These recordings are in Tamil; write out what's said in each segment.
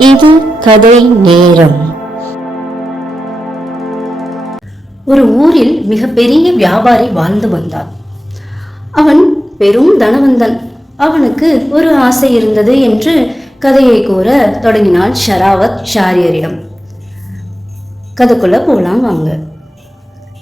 இது கதை நேரம். ஒரு ஊரில் மிகப்பெரிய வியாபாரி வாழ்ந்து வந்தான். அவன் பெரும் தனவந்தன். அவனுக்கு ஒரு ஆசை இருந்தது என்று கதையை கூற தொடங்கினாள் ஷராவத் ஷாரியரிடம். கதைக்குள்ள போலாம் வாங்க.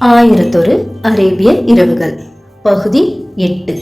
ஆயிரத்தொரு அரேபிய இரவுகள் பகுதி எட்டு.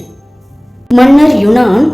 மன்னர் யுனான்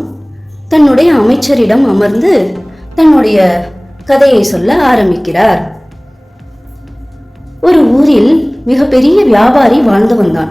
தன்னுடைய அமைச்சரிடம் அமர்ந்து தன்னுடைய கதையை சொல்ல ஆரம்பிக்கிறார். ஒரு ஊரில் மிகப்பெரிய வியாபாரி வாழ்ந்து வந்தான்.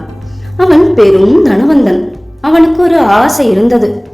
அவன் பெரும் தனவந்தன். அவனுக்கு ஒரு ஆசை இருந்தது.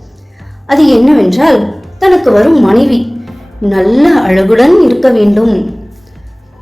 அது என்னவென்றால் தனக்கு வரும் மனைவி நல்ல அழகுடன் இருக்க வேண்டும்.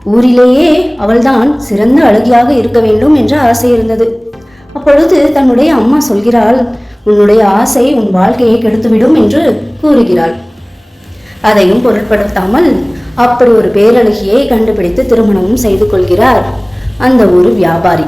ஊரிலேயே அவள்தான் சிறந்த அழகியாக இருக்க வேண்டும் என்ற ஆசை இருந்தது. அப்பொழுது தன்னுடைய அம்மா சொல்கிறாள் உன்னுடைய ஆசை உன் வாழ்க்கையை கெடுத்துவிடும் என்று கூறுகிறாள். அதையும் பொருட்படுத்தாமல் அப்படி ஒரு பேரழகியை கண்டுபிடித்து திருமணமும் செய்து கொள்கிறார் அந்த ஒரு வியாபாரி.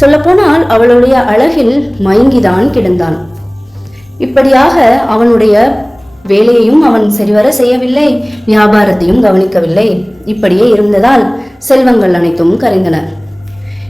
சொல்லப்போனால் அவளுடைய அழகில் மயங்கிதான் கிடந்தான். இப்படியாக அவனுடைய வேலையையும் அவன் சரிவர செய்யவில்லை வியாபாரத்தையும் கவனிக்கவில்லை. இப்படியே இருந்ததால் செல்வங்கள் அனைத்தும் கரைந்தன.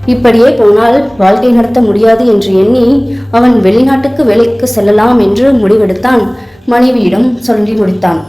இப்படியே போனால் வாழ்க்கை நடத்த முடியாது என்று எண்ணி அவன் வெளிநாட்டுக்கு வேலைக்கு செல்லலாம் என்று முடிவெடுத்தான். மனைவியிடம் சொல்லி முடித்தான்.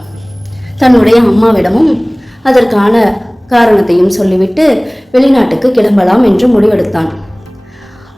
தன்னுடைய அம்மாவிடமும் அதற்கான காரணத்தையும் சொல்லிவிட்டு வெளிநாட்டுக்கு கிளம்பலாம் என்று முடிவெடுத்தான்.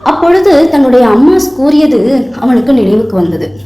அப்பொழுது தன்னுடைய அம்மா கூறியது அவனுக்கு நினைவுக்கு வந்தது.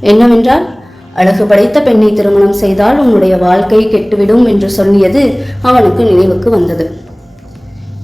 என்னவென்றால் அழகு படைத்த பெண்ணை திருமணம் செய்தால் உன்னுடைய வாழ்க்கை கெட்டுவிடும் என்று சொல்லியது அவனுக்கு நினைவுக்கு வந்தது.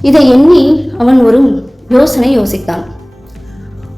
இதை எண்ணி அவன் ஒரு யோசனை யோசித்தான்.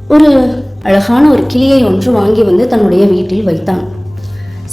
ஒரு அழகான ஒரு கிளியை ஒன்று வாங்கி வந்து தன்னுடைய வீட்டில் வைத்தான்.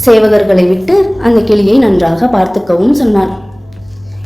சேவகர்களை விட்டு அந்த கிளியை நன்றாக பார்த்துக்கவும் சொன்னான்.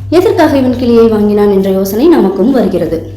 எதற்காக இவன் கிளியை வாங்கினான் என்ற யோசனை நமக்கும் வருகிறது.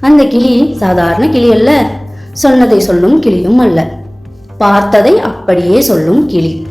அந்த கிளி சாதாரண கிளி அல்ல. சொன்னதை சொல்லும் கிளியும் அல்ல. பார்த்ததை அப்படியே சொல்லும் கிளி.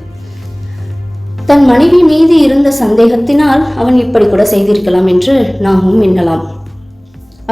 தன் மனைவி மீது இருந்த சந்தேகத்தினால் அவன் இப்படி கூட செய்திருக்கலாம் என்று நாமும் எண்ணலாம்.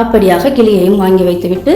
அப்படியாக கிளியையும் வாங்கி வைத்துவிட்டு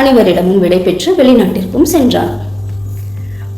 அனைவரிடமும் விடை பெற்று வெளிநாட்டிற்கும் சென்றான்.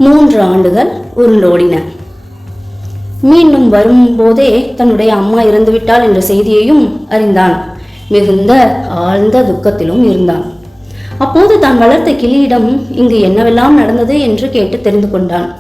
மூன்று ஆண்டுகள் உருண்டோடின. மீண்டும் வரும்போதே தன்னுடைய அம்மா இறந்துவிட்டாள் என்ற செய்தியையும் அறிந்தான். மிகுந்த ஆழ்ந்த துக்கத்திலும் இருந்தான். அப்போது தான் வளர்த்த கிளியிடம் இங்கு என்னவெல்லாம் நடந்தது என்று கேட்டு தெரிந்து கொண்டான்.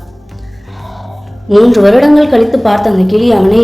மூன்று வருடங்கள் கழித்து பார்த்த அந்த கிளி அவனை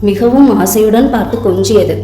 மிகவும் ஆசையுடன் பார்த்து கொஞ்சியது.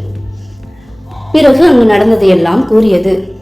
பிறகு அங்கு நடந்ததையெல்லாம் கூறியது.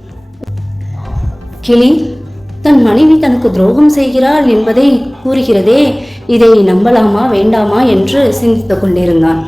கிளி தன் மனைவி தனக்கு துரோகம் செய்கிறாள் என்பதை கூறுகிறதே இதை நம்பலாமா வேண்டாமா என்று சிந்தித்துக் கொண்டிருந்தான்.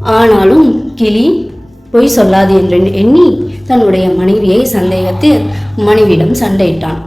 ஆனாலும் கிளி பொய் சொல்லாது என்று எண்ணி தன்னுடைய மனைவியை சந்தேகத்து மனைவியிடம் சண்டையிட்டான்.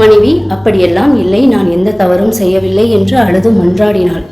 மனைவி அப்படியெல்லாம் இல்லை நான் எந்த தவறும் செய்யவில்லை என்று அழுது மன்றாடினாள்.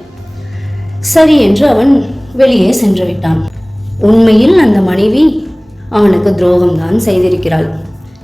சரி என்று அவன் வெளியே சென்று விட்டான். உண்மையில் அந்த மனைவி அவனுக்கு துரோகம்தான் செய்திருக்கிறாள்.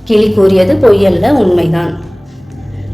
கிளி கூறியது பொய்யல்ல உண்மைதான்.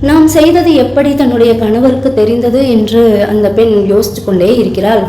நாம் செய்தது எப்படி தன்னுடைய கணவருக்கு தெரிந்தது என்று அந்த பெண் யோசித்து கொண்டே இருக்கிறாள்.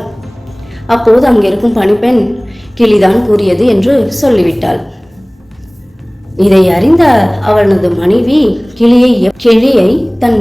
அப்போது அங்கிருக்கும் பணிப்பெண் கிளிதான் கூறியது என்று சொல்லிவிட்டாள். இதை அறிந்த அவனது மனைவி கிளியை கிளியை தன்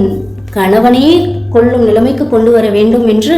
கணவனையே கொல்லும் நிலைமைக்கு கொண்டு வர வேண்டும் என்று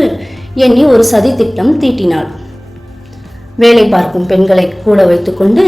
எண்ணி ஒரு சதி திட்டம் தீட்டினாள். வேலை பார்க்கும் பெண்களை கூட வைத்துக்கொண்டு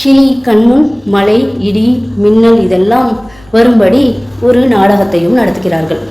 கிளி கண்முன் மலை இடி மின்னல் இதெல்லாம் வரும்படி ஒரு நாடகத்தையும் நடத்துகிறார்கள்.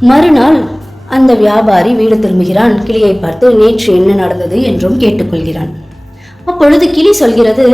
மறுநாள் அந்த வியாபாரி வீடு திரும்புகிறான். கிளியை பார்த்து நேற்று என்ன நடந்தது? என்றும் கேட்டுக்கொள்கிறான். அப்பொழுது கிளி சொல்கிறது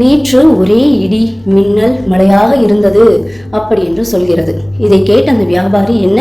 நேற்று ஒரே இடி மின்னல் மழையாக இருந்தது அப்படி என்று சொல்கிறது. இதை கேட்ட அந்த வியாபாரி என்ன?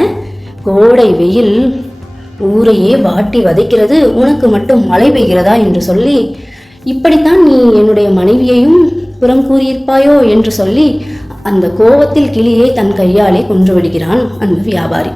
கோடை வெயில் ஊரையே வாட்டி வதைக்கிறது உனக்கு மட்டும் மழை பெய்கிறதா? என்று சொல்லி இப்படித்தான் நீ என்னுடைய மனைவியையும் புறம் கூறியிருப்பாயோ? என்று சொல்லி அந்த கோபத்தில் கிளியை தன் கையாலே கொன்று விடுகிறான் அந்த வியாபாரி.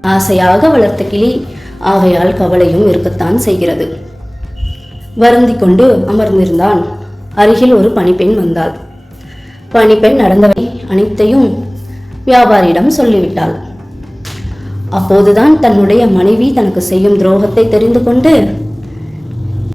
ஆசையாக வளர்த்த கிளி ஆகையால் கவலையும் இருக்கத்தான் செய்கிறது. வருந்தி கொண்டு அமர்ந்திருந்தான். அருகில் ஒரு பணிப்பெண் வந்தாள். பணிப்பெண் நடந்தவை அனைத்தையும் வியாபாரியிடம் சொல்லிவிட்டாள். அப்போதுதான் தன்னுடைய மனைவி தனக்கு செய்யும் துரோகத்தை தெரிந்து கொண்டு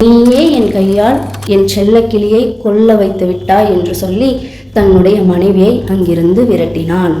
நீயே என் கையால் என் செல்ல கிளியை கொல்ல வைத்து விட்டாய் என்று சொல்லி தன்னுடைய மனைவியை அங்கிருந்து விரட்டினான்.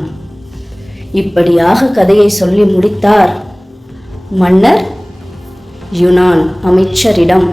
இப்படியாக கதையை சொல்லி முடித்தார் மன்னர் யுனான் அமைச்சரிடம்.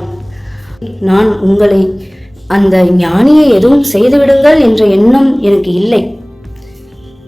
நான் உங்களை அந்த ஞானியை எதுவும் செய்துவிடுங்கள் என்ற எண்ணம் எனக்கு இல்லை.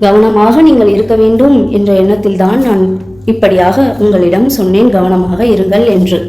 கவனமாக நீங்கள் இருக்க வேண்டும் என்ற எண்ணத்தில் தான் நான் இப்படியாக உங்களிடம் சொன்னேன் கவனமாக இருங்கள் என்று.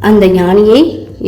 அந்த ஞானியை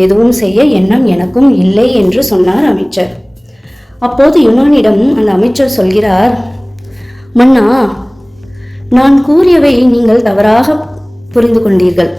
எதுவும் செய்ய எண்ணம் எனக்கும் இல்லை என்று சொன்னார் அமைச்சர். அப்போது யுனானிடம் அந்த அமைச்சர் சொல்கிறார் மன்னா நான் கூறியவை நீங்கள் தவறாக புரிந்து கொண்டீர்கள்.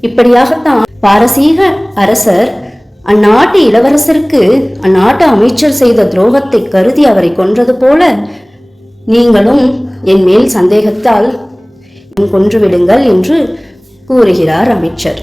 இப்படியாகத்தான் பாரசீக அரசர் அந்நாட்டு இளவரசருக்கு அந்நாட்டு அமைச்சர் செய்த துரோகத்தை கருதி அவரை கொன்றது போல நீங்களும் என் மேல் சந்தேகத்தால் கொன்றுவிடுங்கள் என்று கூறுகிறார் அமைச்சர்.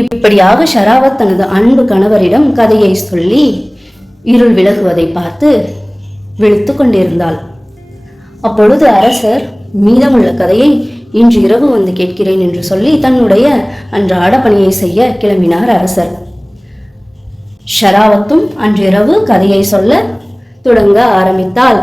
இப்படியாக ஷராவத் தனது அன்பு கணவரிடம் கதையை சொல்லி இருள் விலகுவதை பார்த்து விழித்து கொண்டிருந்தாள். அப்பொழுது அரசர் மீதமுள்ள கதையை இன்று இரவு வந்து கேட்கிறேன் என்று சொல்லி தன்னுடைய அன்றாட பணியை செய்ய கிளம்பினார் அரசர். ஷராவத்தும் அன்றிரவு கதையை சொல்ல தொடங்க ஆரம்பித்தாள்.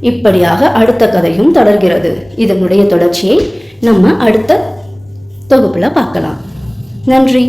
இப்படியாக அடுத்த கதையும் தொடர்கிறது. இதனுடைய தொடர்ச்சியை நம்ம அடுத்த தொகுப்பில் பார்க்கலாம். நன்றி.